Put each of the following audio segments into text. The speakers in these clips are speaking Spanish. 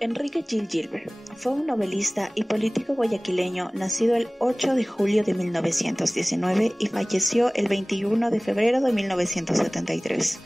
Enrique Gil Gilbert fue un novelista y político guayaquileño nacido el 8 de julio de 1919 y falleció el 21 de febrero de 1973.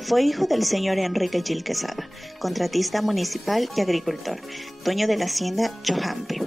Fue hijo del señor Enrique Gil Quesada, contratista municipal y agricultor, dueño de la hacienda Chojampe.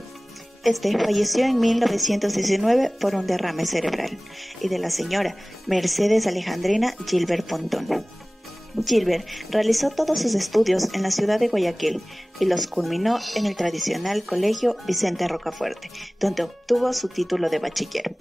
Este falleció en 1919 por un derrame cerebral, y de la señora Mercedes Alejandrina Gilbert Pontón. Gilbert realizó todos sus estudios en la ciudad de Guayaquil y los culminó en el tradicional Colegio Vicente Rocafuerte, donde obtuvo su título de bachiller.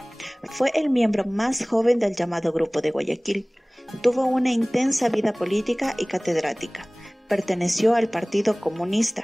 Fue el miembro más joven del llamado Grupo de Guayaquil. Tuvo una intensa vida política y catedrática. Perteneció al Partido Comunista,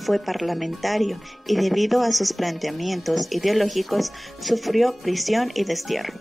fue parlamentario y debido a sus planteamientos ideológicos sufrió prisión y destierro.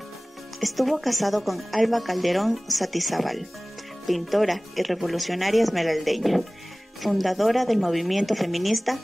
Estuvo casado con Alba Calderón Satizabal pintora y revolucionaria esmeraldeña, fundadora del movimiento feminista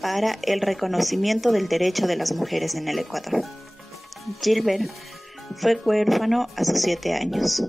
para el reconocimiento del derecho de las mujeres en el Ecuador. Gilbert fue huérfano a sus siete años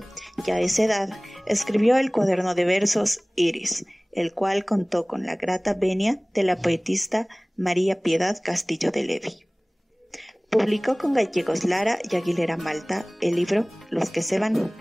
y a esa edad escribió el cuaderno de versos Iris, el cual contó con la grata venia de la poetista María Piedad Castillo de Levi. Publicó con Gallegos Lara y Aguilera Malta el libro Los que se van,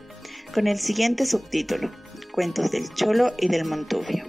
con el siguiente subtítulo, Cuentos del Cholo y del Montubio,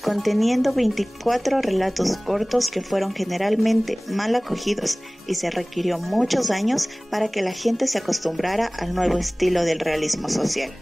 conteniendo 24 relatos cortos que fueron generalmente mal acogidos y se requirió muchos años para que la gente se acostumbrara al nuevo estilo del realismo social.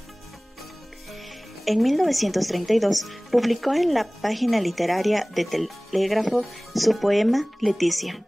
En 1932 publicó en la página literaria de Telégrafo su poema Leticia,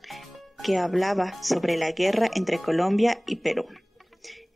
que hablaba sobre la guerra entre Colombia y Perú.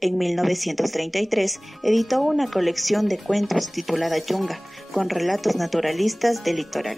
En 1933 editó una colección de cuentos titulada Yunga, con relatos naturalistas del litoral.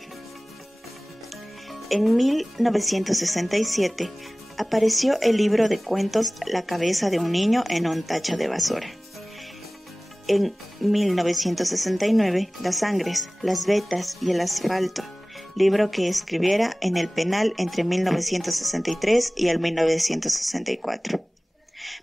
En 1967 apareció el libro de cuentos La cabeza de un niño en un tacho de basura. En 1969, Las sangres, las vetas y el asfalto, libro que escribiera en el penal entre 1963 y el 1964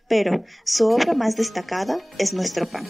pero su obra más destacada es Nuestro Pan,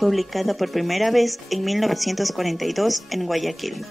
publicada por primera vez en 1942 en Guayaquil.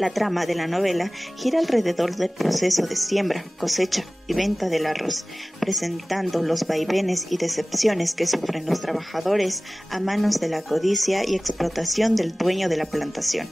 La trama de la novela gira alrededor del proceso de siembra, cosecha y venta del arroz, presentando los vaivenes y decepciones que sufren los trabajadores a manos de la codicia y explotación del dueño de la plantación.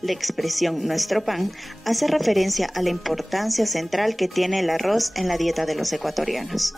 La expresión nuestro pan hace referencia a la importancia central que tiene el arroz en la dieta de los ecuatorianos.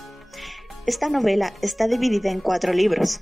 Esta novela está dividida en cuatro libros.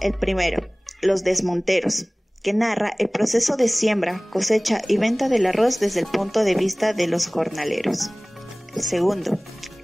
El primero, Los Desmonteros, que narra el proceso de siembra, cosecha y venta del arroz desde el punto de vista de los jornaleros. El segundo,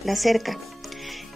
La Cerca,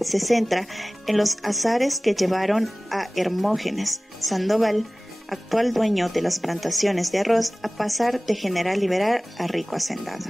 se centra en los azares que llevaron a Hermógenes Sandoval, actual dueño de las plantaciones de arroz, a pasar de general liberal a rico hacendado.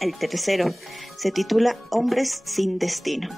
El tercero se titula Hombres sin Destino,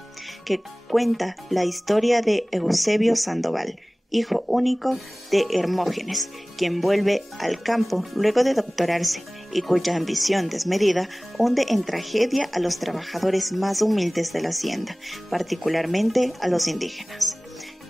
que cuenta la historia de Eusebio Sandoval, hijo único de Hermógenes, quien vuelve al campo luego de doctorarse y cuya ambición desmedida hunde en tragedia a los trabajadores más humildes de la hacienda, particularmente a los indígenas.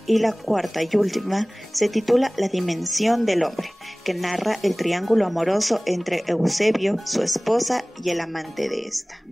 Y la cuarta y última se titula La dimensión del hombre, que narra el triángulo amoroso entre Eusebio, su esposa y el amante de esta.